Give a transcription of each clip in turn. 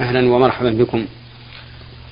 أهلا ومرحبا بكم.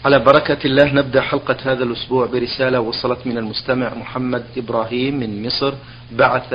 على بركة الله نبدأ حلقة هذا الأسبوع برسالة وصلت من المستمع محمد إبراهيم من مصر بعث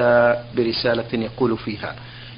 برسالة يقول فيها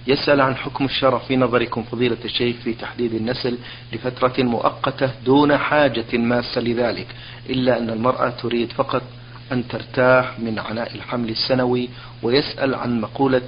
يسأل عن حكم الشرع في نظركم فضيلة الشيخ في تحديد النسل لفترة مؤقتة دون حاجة ماسة لذلك إلا أن المرأة تريد فقط أن ترتاح من عناء الحمل السنوي ويسأل عن مقولة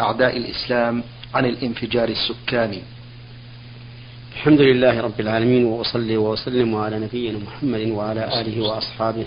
أعداء الإسلام عن الانفجار السكاني. الحمد لله رب العالمين وأصلي وأسلم على نبينا محمد وعلى آله وأصحابه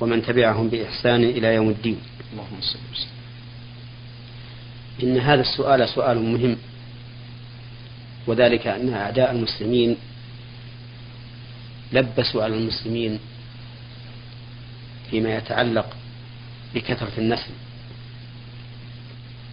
ومن تبعهم بإحسان إلى يوم الدين. اللهم صل وسلم. إن هذا السؤال سؤال مهم وذلك أن أعداء المسلمين لبسوا على المسلمين فيما يتعلق بكثرة النسل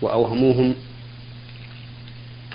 وأوهموهم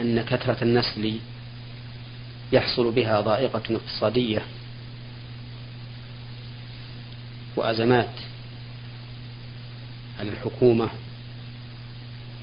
أن كثرة النسل يحصل بها ضائقة اقتصادية وأزمات على الحكومة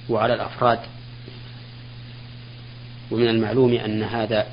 وعلى الأفراد. ومن المعلوم أن هذا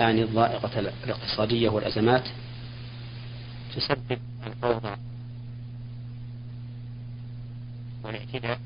يعني الضائقة الاقتصادية والأزمات تسبب الفوضى والاعتداء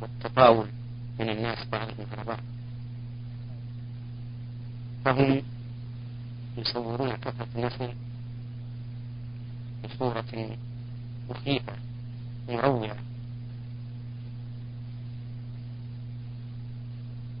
والتطاول من الناس بعضهم على بعض فهم يصورون كثرة النسل بصورة مخيفة مروعة.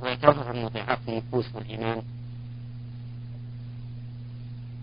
ويتوهم من ضعاف النفوس والإيمان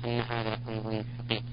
أن هذا أمر حقيقي.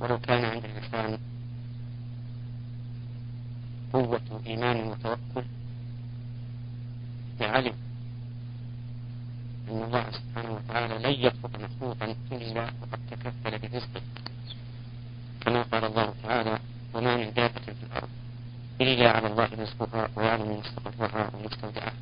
ولو كان عند الإنسان قوة إيمان وتوكل لعلم أن الله سبحانه وتعالى لن يترك مخلوقا إلا وقد تكفل برزقه كما قال الله تعالى وما من دابة في الأرض إلا على الله رزقها ويعلم مستقرها ومستودعها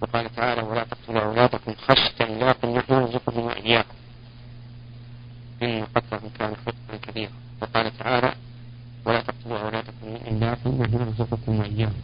وقال تعالى ولا تقتلوا أولادكم خشية إملاق نحن نرزقهم وإياكم إن قتلهم كان خطئا كبيرا وقال تعالى ولا تقتلوا أولادكم من إملاق نحن نرزقكم وإياكم.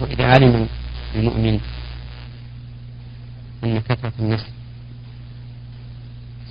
وإذا علم المؤمن أن كثرة النسل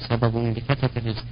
سبب لكثرة الرزق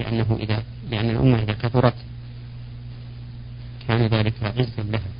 لأنه إذا لأن الأمة إذا كثرت كان ذلك عزا لها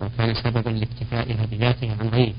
وكان سببا لاكتفائها بذاتها عن غيرها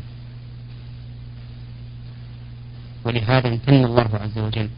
ولهذا امتن الله عز وجل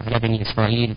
على بني إسرائيل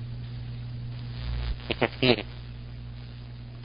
بتكثيره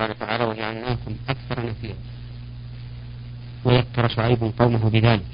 قال تعالى وجعلناكم أكثر نفيرا وذكر شعيب قومه بذلك.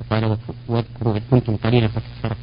وقال واذكروا إذ كنتم قليلا فكثرتم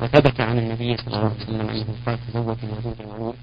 وثبت عن النبي صلى الله عليه وسلم أنه قال تزوج الولود الولود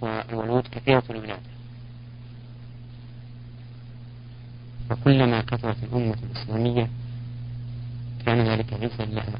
والولود كثيرة الولادة وكلما كثرت الأمة الإسلامية كان ذلك عزا لها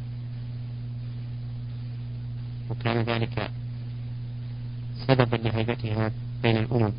وكان ذلك سببا لهيبتها بين الأمم.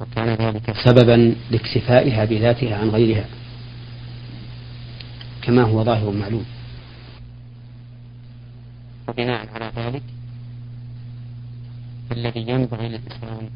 وكان ذلك سببا لاكتفائها بذاتها عن غيرها كما هو ظاهر معلوم. وبناء على ذلك الذي ينبغي للإسلام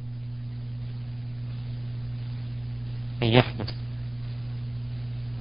أن يحدث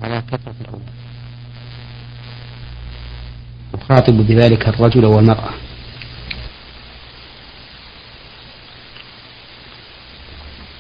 على كثرة الأولاد يخاطب بذلك الرجل والمرأة.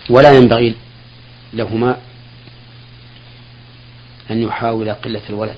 ولا ينبغي لهما أن يحاول قلة الولد.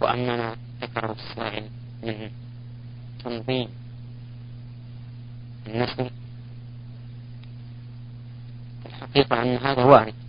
وأما ما ذكره السائل من تنظيم النسل الحقيقة أن هذا وارد.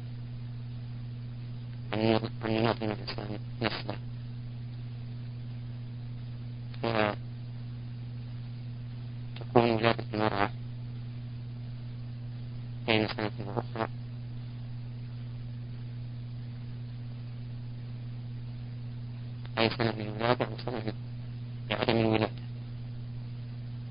ينظم الإنسان نسله فتكون ولادة المرأة بين سنة وأخرى أي سنة للولادة وسنة لعدم الولادة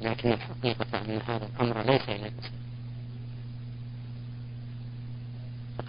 لكن الحقيقة أن هذا الأمر ليس إلى الإسلام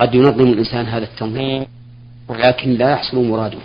قد ينظم الإنسان هذا التنظيم ولكن لا يحصل مراده.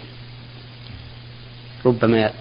ربما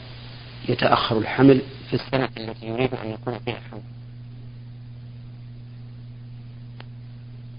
يتأخر الحمل في السنة التي يريد أن يكون فيها حمل.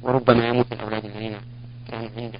وربما يموت الأولاد الذين كانوا عنده.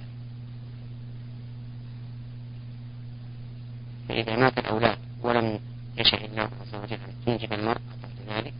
فإذا مات الأولاد ولم يشاء الله عز وجل أن تنجب المرأة بعد ذلك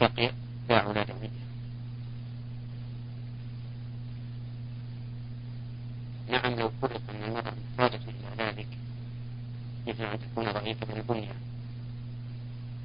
بقي لا أولاد عنده نعم لو فرض أن المرأة محتاجة إلى ذلك. مثل أن تكون ضعيفة البنية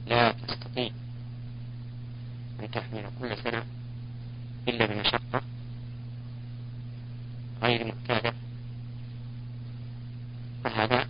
لا تستطيع أن تحمل كل سنة إلا بمشقة غير معتادة فهذا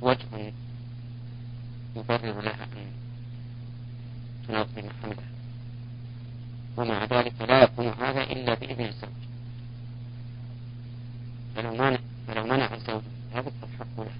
وجه يبرر لها أن تنظم حملها ومع ذلك لا يكون هذا إلا بإذن الزوج فلو منع فلو منع الزوج هذا فالحق له.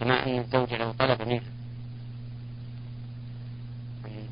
كما أن الزوج لو طلب منها أن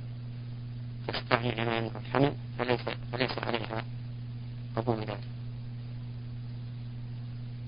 تستعمل ما يمنع الحمل فليس فليس عليها قبول ذلك.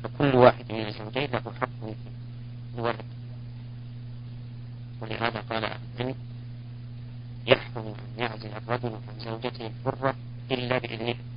فكل واحد من الزوجين له حق في الولد. ولهذا قال أهل العلم يحرم أن يعزل الرجل عن زوجته الحرة إلا بإذنها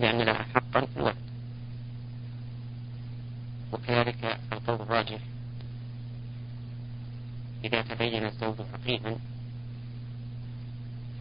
لأن لها حقا في الولد وكذلك القول الراجح. إذا تبين الزوج حقيقا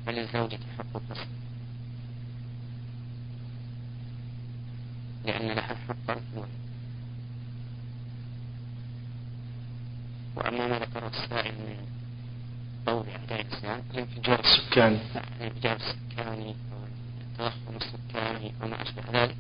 فللزوجة حق الفصل لأن لها حقا في الولد وأما ما ذكره السائل من قول أعداء الإسلام الانفجار السكاني. الانفجار السكاني. التضخم السكاني وما أشبه ذلك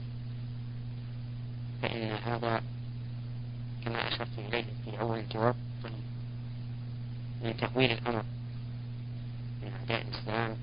فإن هذا كما أشرت إليه في أول الجواب من تهويل الأمر من أعداء الإسلام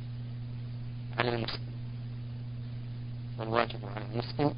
على المسلم. والواجب على المسلم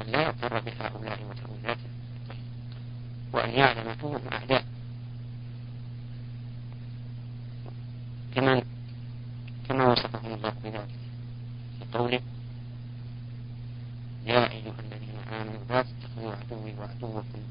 أن لا يغتر بهؤلاء وتأويلاتهم وأن يعلم أنهم أعداء كما كما وصفهم الله بذلك في قوله يا أيها الذين آمنوا لا تتخذوا عدوي وعدوكم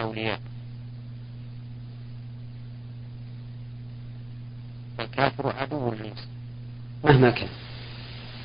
أولياء. فالكافر عدو للمسلم مهما كان.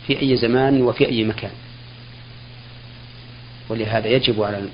في أي زمان وفي أي مكان. ولهذا يجب على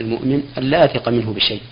المؤمن أن لا يثق منه بشيء.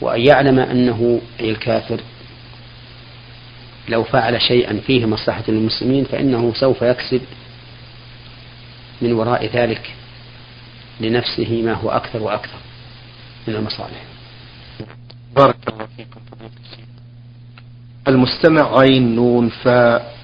وأن يعلم أنه أي الكافر لو فعل شيئا فيه مصلحة للمسلمين فإنه سوف يكسب من وراء ذلك لنفسه ما هو أكثر وأكثر من المصالح. بارك الله فيكم المستمع عين نون فاء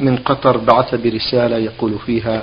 من قطر بعث برسالة يقول فيها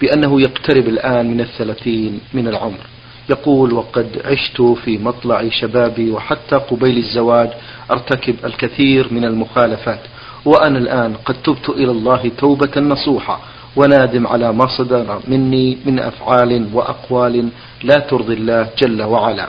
بأنه يقترب الآن من الثلاثين من العمر. يقول وقد عشت في مطلع شبابي وحتى قبيل الزواج أرتكب الكثير من المخالفات وأنا الآن قد تبت إلى الله توبة نصوحة ونادم على ما صدر مني من أفعال وأقوال لا ترضي الله جل وعلا.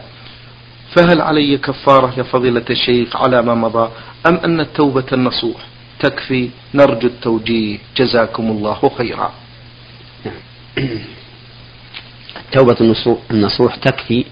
فهل علي كفارة يا فضيلة الشيخ على ما مضى؟ أم أن التوبة النصوح تكفي؟ نرجو التوجيه. جزاكم الله خيرا. توبة النصوح تكفي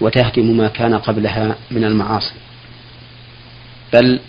وتهدم ما كان قبلها من المعاصي بل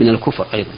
من الكفر أيضا.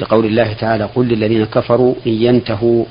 لقول الله تعالى قل للذين كفروا إن ينتهوا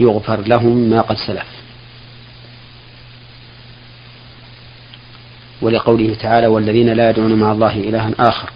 يغفر لهم ما قد سلف. ولقوله تعالى والذين لا يدعون مع الله إلها آخر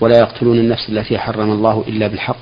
ولا يقتلون النفس التي حرم الله إلا بالحق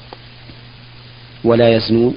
ولا يزنون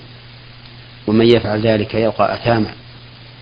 ومن يفعل ذلك يلقى أثاما.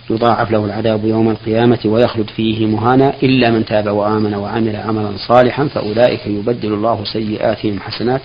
يضاعف له العذاب يوم القيامة ويخلد فيه مهانا إلا من تاب وآمن وعمل عملا صالحا فأولئك يبدل الله سيئاتهم حسنات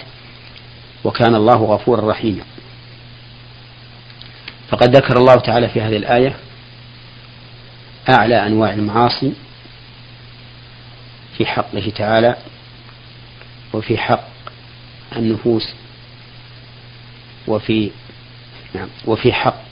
وكان الله غفورا رحيما. فقد ذكر الله تعالى في هذه الآية أعلى أنواع المعاصي في حقه تعالى وفي حق النفوس وفي نعم. وفي حق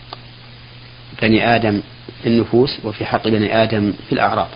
بني آدم في النفوس وفي حق بني آدم في الأعراض.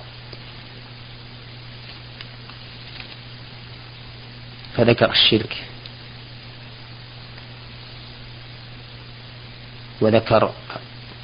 فذكر الشرك. وذكر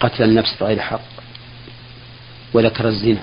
قتل النفس بغير حق. وذكر الزنا.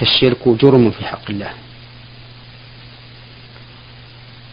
فالشرك جرم في حق الله.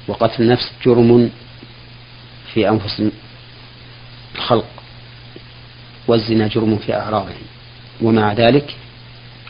وقتل النفس جرم في أنفس الخلق والزنا جرم في أعراضهم. ومع ذلك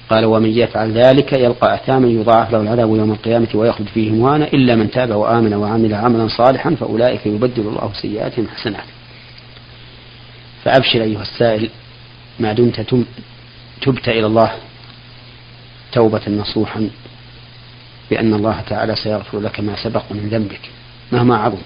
قال ومن يفعل ذلك يلقى أثاما يضاعف له العذاب يوم القيامة ويخلد فيه مهانا إلا من تاب وآمن وعمل عملا صالحا فأولئك يبدل الله سيئاتهم حسنات. فأبشر أيها السائل ما دمت تبت إلى الله توبة نصوحا بأن الله تعالى سيغفر لك ما سبق من ذنبك مهما عظم.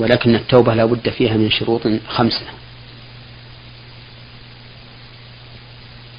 ولكن التوبة لا بد فيها من شروط خمسة.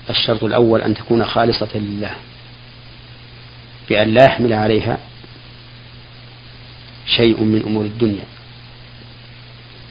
الشرط الأول أن تكون خالصة لله بأن لا يحمل عليها شيء من أمور الدنيا.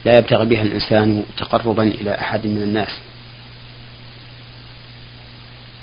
لا يبتغي بها الإنسان تقربا إلى أحد من الناس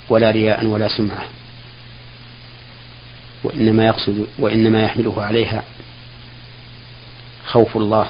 ولا رياء ولا سمعة وإنما يقصد وإنما يحمله عليها خوف الله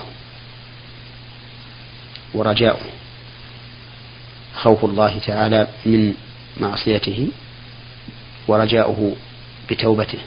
ورجاؤه خوف الله تعالى من معصيته ورجاؤه بتوبته.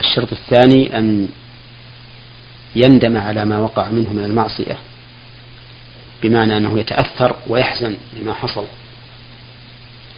الشرط الثاني أن يندم على ما وقع منه من المعصية بمعنى أنه يتأثر ويحزن لما حصل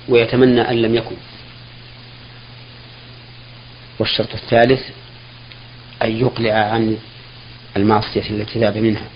ويتمنى أن لم يكن. والشرط الثالث أن يقلع عن المعصية التي تاب منها.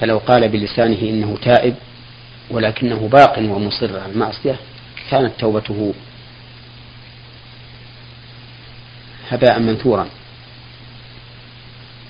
فلو قال بلسانه إنه تائب ولكنه باق ومصر على المعصية كانت توبته هباء منثورا.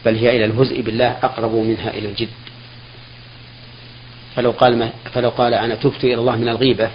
بل هي إلى الهزء بالله أقرب منها إلى الجد. فلو قال ما فلو قال أنا تبت إلى الله من الغيبة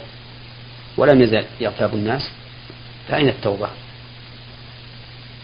ولم يزل يغتاب الناس فأين التوبة؟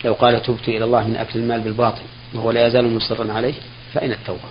لو قال تبت إلى الله من أكل المال بالباطل وهو لا يزال مصرا عليه فأين التوبة؟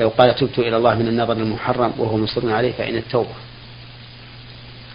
لو قال تبت إلى الله من النظر المحرم وهو مصر عليه فإن التوبة.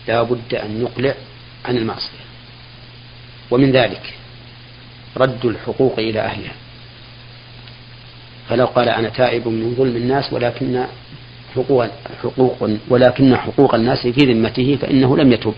لا بد أن نقلع عن المعصية. ومن ذلك رد الحقوق إلى أهلها. فلو قال أنا تائب من ظلم الناس ولكن حقوق, حقوق ولكن حقوق الناس في ذمته فإنه لم يتب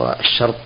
والشرط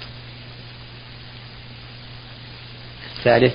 الثالث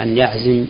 أن يعزم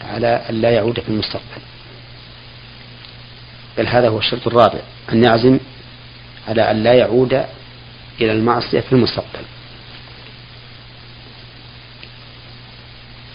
على أن لا يعود في المستقبل. بل هذا هو الشرط الرابع أن يعزم على أن لا يعود إلى المعصية في المستقبل.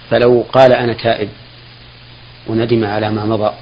فلو قال أنا تائب وندم على ما مضى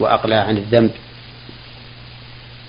وأقلع عن الذنب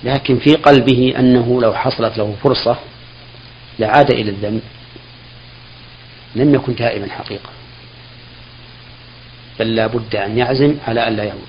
لكن في قلبه أنه لو حصلت له فرصة لعاد إلى الذنب لم يكن تائبا حقيقة. بل لا بد أن يعزم على أن لا يعود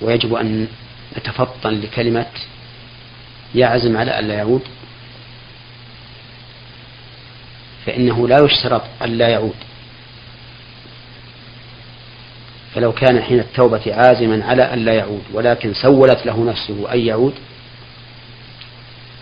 ويجب أن نتفطن لكلمة يعزم على أن لا يعود فإنه لا يشترط أن لا يعود. فلو كان حين التوبة عازما على أن لا يعود ولكن سولت له نفسه أن يعود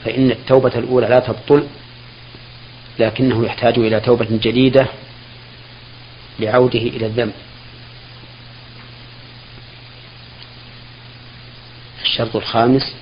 فإن التوبة الأولى لا تبطل لكنه يحتاج إلى توبة جديدة لعوده إلى الذنب. الشرط الخامس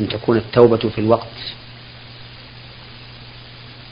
أن تكون التوبة في الوقت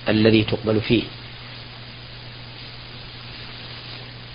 الذي تقبل فيه.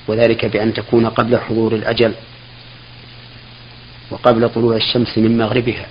وذلك بأن تكون قبل حضور الأجل وقبل طلوع الشمس من مغربها.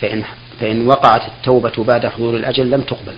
فإن, فإن وقعت التوبة بعد حضور الأجل لم تقبل.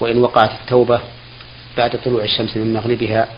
وإن وقعت التوبة بعد طلوع الشمس من مغربها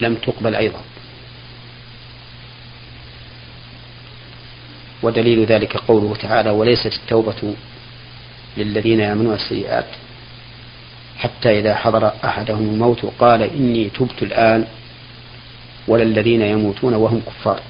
لم تقبل أيضا. ودليل ذلك قوله تعالى وليست التوبة للذين يعملون السيئات حتى إذا حضر أحدهم الموت قال إني تبت الآن ولا الذين يموتون وهم كفار.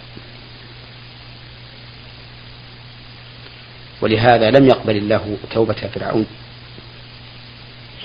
ولهذا لم يقبل الله توبة فرعون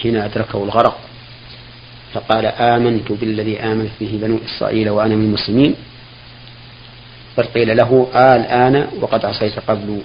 حين أدركه الغرق فقال آمنت بالذي آمنت به بنو إسرائيل وأنا من المسلمين بل قيل له آه الآن وقد عصيت قبل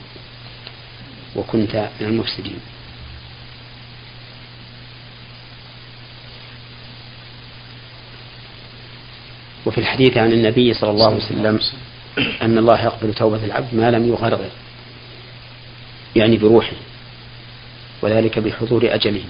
وكنت من المفسدين. وفي الحديث عن النبي صلى الله عليه وسلم أن الله يقبل توبة العبد ما لم يغرغر يعني بروحه وذلك بحضور أجله.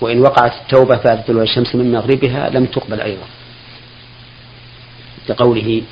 وإن وقعت التوبة بعد طلوع الشمس من مغربها لم تقبل أيضا. لقوله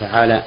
تعالى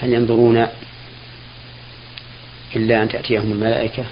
هل ينظرون إلا أن تأتيهم الملائكة؟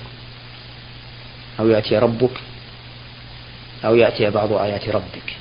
أو يأتي ربك أو يأتي بعض آيات ربك.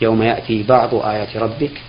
يوم يأتي بعض آيات ربك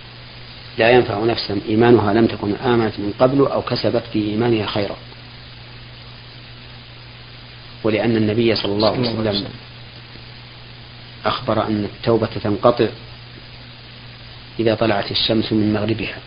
لا ينفع نفسا إيمانها لم تكن آمنت من قبل أو كسبت في إيمانها خيرا. ولأن النبي صلى الله عليه وسلم أخبر أن التوبة تنقطع إذا طلعت الشمس من مغربها.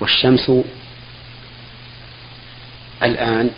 والشمس الآن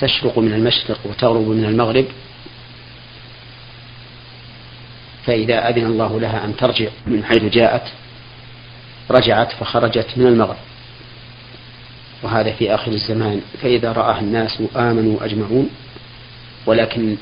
تشرق من المشرق وتغرب من المغرب فإذا أذن الله لها أن ترجع من حيث جاءت رجعت فخرجت من المغرب. وهذا في آخر الزمان. فإذا رآها الناس آمنوا أجمعون ولكن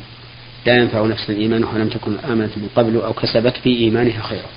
لا ينفع نفسا إيمانها لم تكن آمنت من قبل أو كسبت في إيمانها خيرا.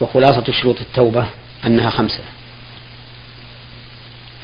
وخلاصة شروط التوبة أنها خمسة.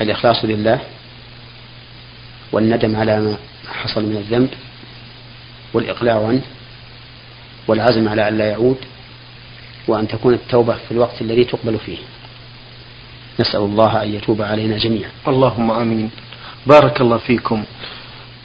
الإخلاص لله والندم على ما حصل من الذنب والإقلاع عنه والعزم على أن لا يعود وأن تكون التوبة في الوقت الذي تقبل فيه. نسأل الله أن يتوب علينا جميعا. اللهم آمين. بارك الله فيكم.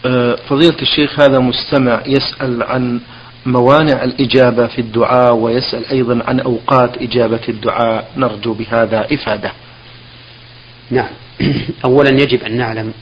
أه، فضيلة الشيخ هذا مستمع يسأل عن موانع الإجابة في الدعاء ويسأل أيضا عن أوقات إجابة الدعاء. نرجو بهذا إفادة. نعم. أولا يجب أن نعلم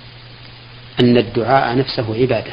أن الدعاء نفسه عبادة.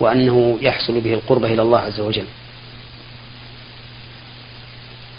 وأنه يحصل به القربة إلى الله عز وجل.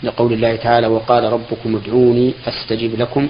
لقول الله تعالى وقال ربكم ادعوني أستجب لكم.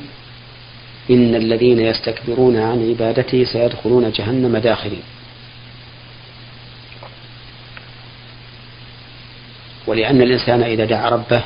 إن الذين يستكبرون عن عبادتي سيدخلون جهنم داخلين. ولأن الإنسان إذا دعا ربه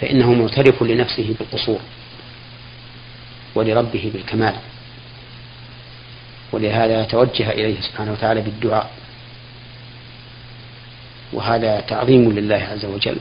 فإنه معترف لنفسه بالقصور. ولربه بالكمال. ولهذا توجه إليه سبحانه وتعالى بالدعاء. وهذا تعظيم لله عز وجل.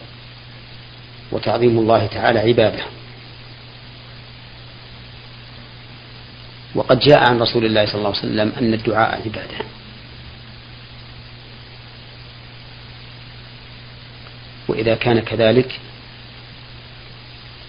وتعظيم الله تعالى عباده. وقد جاء عن رسول الله صلى الله عليه وسلم أن الدعاء عبادة. وإذا كان كذلك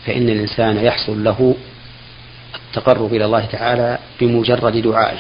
فإن الإنسان يحصل له التقرب إلى الله تعالى بمجرد دعائه.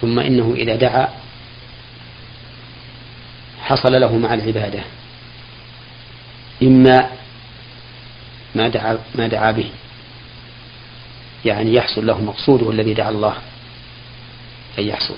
ثم إنه إذا دعا حصل له مع العبادة إما ما دعا ما دعا به يعني يحصل له مقصوده الذي دعا الله أن يحصل.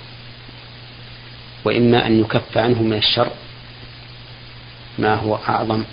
وإما أن يكف عنه من الشر ما هو أعظم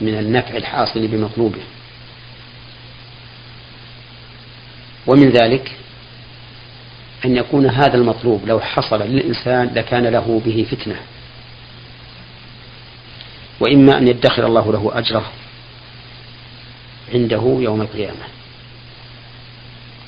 من النفع الحاصل بمطلوبه. ومن ذلك أن يكون هذا المطلوب لو حصل للإنسان لكان له به فتنة. وإما أن يدخر الله له أجره عنده يوم القيامة.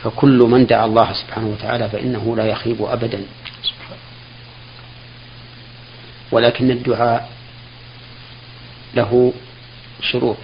فكل من دعا الله سبحانه وتعالى فإنه لا يخيب أبدا. ولكن الدعاء له شروط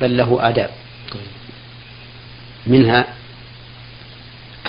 بل له آداب. منها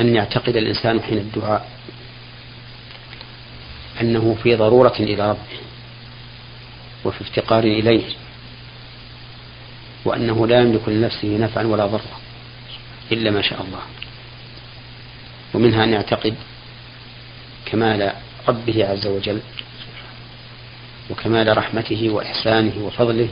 أن يعتقد الإنسان حين الدعاء أنه في ضرورة إلى ربه وفي افتقار إليه وأنه لا يملك لنفسه نفعا ولا ضرا إلا ما شاء الله. ومنها أن يعتقد كمال ربه عز وجل وكمال رحمته وإحسانه وفضله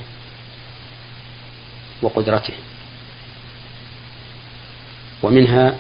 وقدرته. ومنها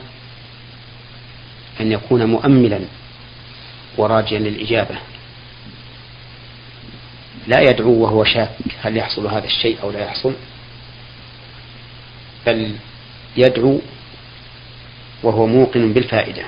أن يكون مؤملا وراجيا للإجابة. لا يدعو وهو شاك هل يحصل هذا الشيء أو لا يحصل بل يدعو وهو موقن بالفائدة.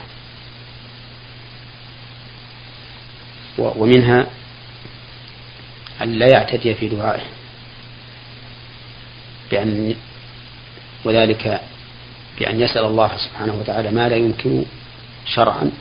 ومنها أن لا يعتدي في دعائه. بأن وذلك بأن يسأل الله سبحانه وتعالى ما لا يمكن شرعا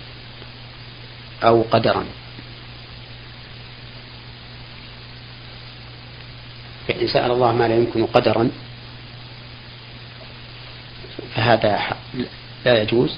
أو قدرا. فإن سأل الله ما لا يمكن قدرا فهذا لا يجوز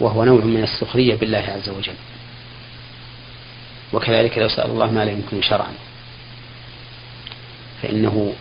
وهو نوع من السخرية بالله عز وجل. وكذلك لو سأل الله ما لا يمكن شرعا فإنه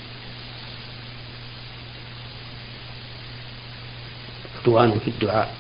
عدوان في الدعاء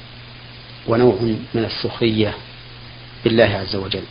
ونوع من السخرية بالله عز وجل.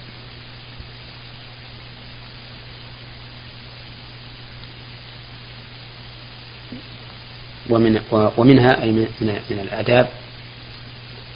ومن ومنها أي من, من الآداب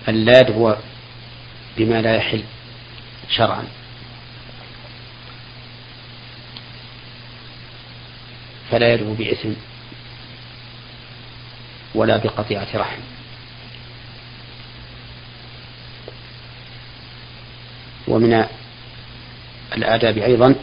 أن لا يدعو بما لا يحل شرعا. فلا يدعو بإثم ولا بقطيعة رحم. ومن الآداب أيضا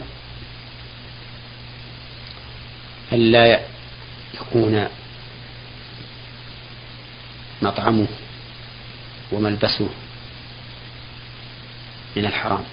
ألا يكون مطعمه وملبسه من الحرام.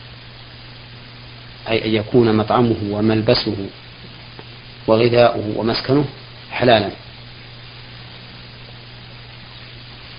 أي أن يكون مطعمه وملبسه وغذاؤه ومسكنه حلالا.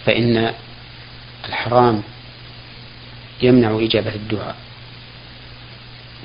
فإن الحرام يمنع إجابة الدعاء.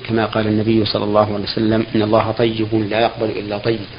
كما قال النبي صلى الله عليه وسلم إن الله طيب لا يقبل إلا طيبا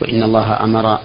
وإن الله أمر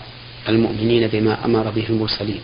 المؤمنين بما أمر به المرسلين.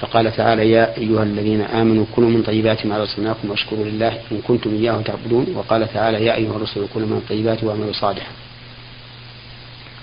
فقال تعالى يا أيها الذين آمنوا كلوا من طيبات ما رزقناكم واشكروا لله إن كنتم إياه تعبدون. وقال تعالى يا أيها الرسل كلوا من الطيبات واعملوا صالحا.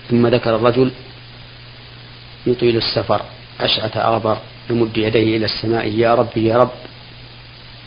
ثم ذكر الرجل يطيل السفر. أشعث أغبر يمد يديه إلى السماء يا رب يا رب.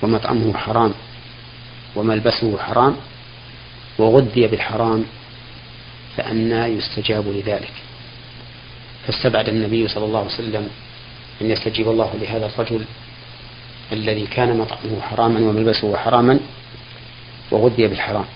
ومطعمه حرام وملبسه حرام وغذي بالحرام فأنى يستجاب لذلك. فاستبعد النبي صلى الله عليه وسلم أن يستجيب الله لهذا الرجل الذي كان مطعمه حراما وملبسه حراما وغذي بالحرام.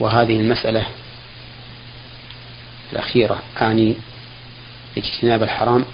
وهذه المسألة الأخيرة أعني اجتناب الحرام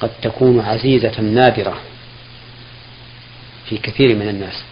قد تكون عزيزة نادرة في كثير من الناس.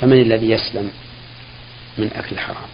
فمن الذي يسلم من أكل الحرام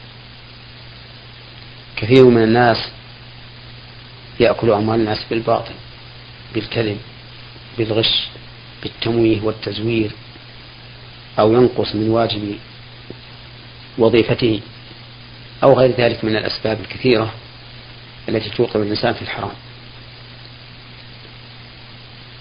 كثير من الناس يأكل أموال الناس بالباطل بالكذب بالغش بالتمويه والتزوير أو ينقص من واجب وظيفته أو غير ذلك من الأسباب الكثيرة التي توقع الإنسان في الحرام.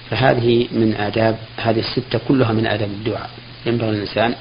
فهذه من آداب هذه الستة كلها من آداب الدعاء. ينبغي الإنسان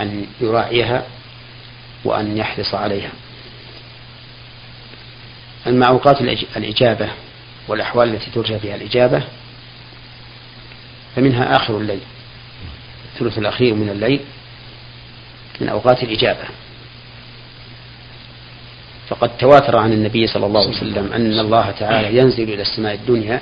أن يراعيها وأن يحرص عليها. أما أوقات الإجابة والأحوال التي ترجى فيها الإجابة فمنها آخر الليل الثلث الأخير من الليل من أوقات الإجابة. فقد تواتر عن النبي صلى الله عليه وسلم أن الله تعالى ينزل إلى السماء الدنيا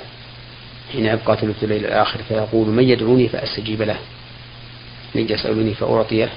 حين يبقى ثلث الليل الآخر فيقول من يدعوني فأستجيب له من يسألني فأعطيه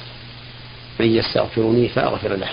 من يستغفرني فأغفر له.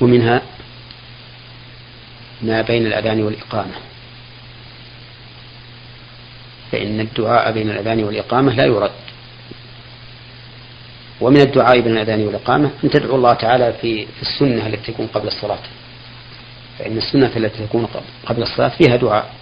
ومنها ما بين الأذان والإقامة. فإن الدعاء بين الأذان والإقامة لا يرد. ومن الدعاء بين الأذان والإقامة أن تدعو الله تعالى في في السنة التي تكون قبل الصلاة. فإن السنة التي تكون قبل الصلاة فيها دعاء.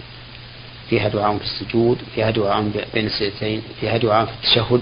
فيها دعاء في السجود فيها دعاء بين السجدتين فيها دعاء في التشهد.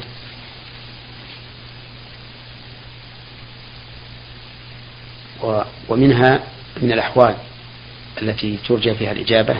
ومنها من الأحوال التي ترجى فيها الإجابة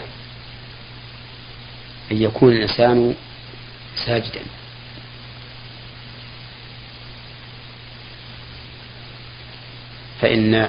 أن يكون الإنسان ساجدا. فإن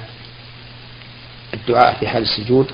الدعاء في حال السجود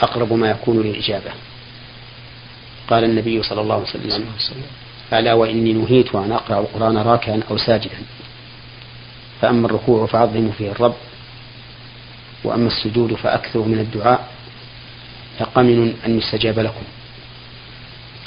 أقرب ما يكون للإجابة. قال النبي صلى الله عليه وسلم ألا وإني نهيت أن أقرأ القرآن راكعا أو ساجدا. فأما الركوع فعظموا فيه الرب وأما السجود فأكثروا من الدعاء. فقمن أن يستجاب لكم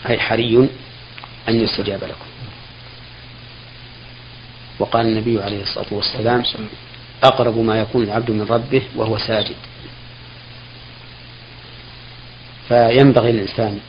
أي حري أن يستجاب لكم. وقال النبي عليه الصلاة والسلام أقرب ما يكون العبد من ربه وهو ساجد. فينبغي للإنسان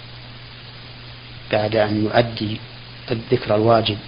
بعد أن يؤدي الذكر الواجب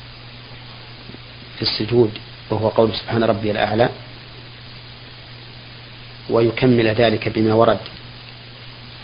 في السجود وهو قول سبحان ربي الأعلى ويكمل ذلك بما ورد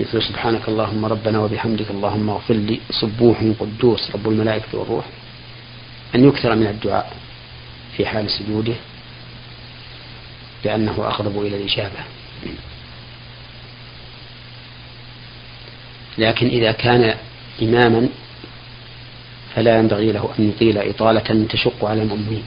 مثل سبحانك اللهم ربنا وبحمدك اللهم اغفر لي سبوح قدوس رب الملائكة والروح أن يكثر من الدعاء. في حال سجوده لأنه أقرب إلى الإجابة. لكن إذا كان إماما فلا ينبغي له أن يطيل إطالة تشق على المؤمنين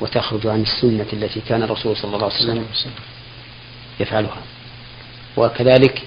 وتخرج عن السنة التي كان الرسول صلى الله عليه وسلم يفعلها. وكذلك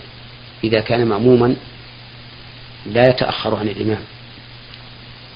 إذا كان مأموما لا يتأخر عن الإمام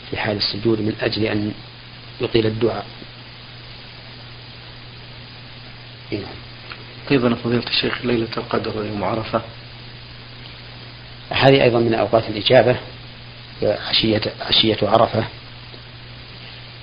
في حال السجود من أجل أن يطيل الدعاء. نعم. أيضا فضيلة الشيخ ليلة القدر ويوم عرفة هذه أيضا من أوقات الإجابة عشية, عشية عرفة.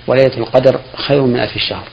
وليلة القدر خير من ألف الشهر.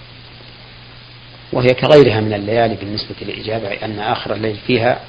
وهي كغيرها من الليالي بالنسبة للإجابة أن آخر الليل فيها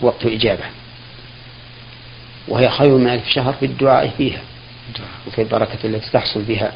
وقت إجابة وهي خير من ألف شهر في الدعاء فيها. وفي البركة التي تحصل بها.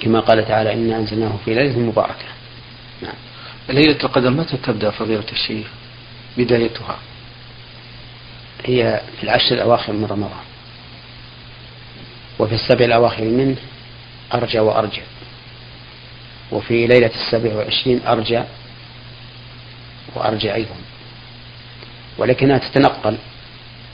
كما قال تعالى إنا أنزلناه في ليلة مباركة. نعم. ليلة القدر متى تبدأ فضيلة الشيخ؟ بدايتها. هي في العشر الأواخر من رمضان. وفي السبع الأواخر منه أرجى وأرجى وفي ليلة السبع والعشرين أرجى وأرجى أيضا. ولكنها تتنقل.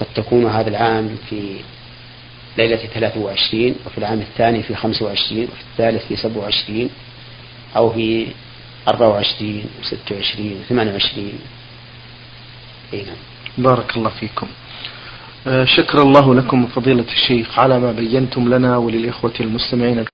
قد تكون هذا العام في ليلة 23 وفي العام الثاني في 25 وفي الثالث في 27 أو في 24 و26 و28 أي نعم. بارك الله فيكم. آه، شكر الله لكم فضيلة الشيخ على ما بينتم لنا وللإخوة المستمعين.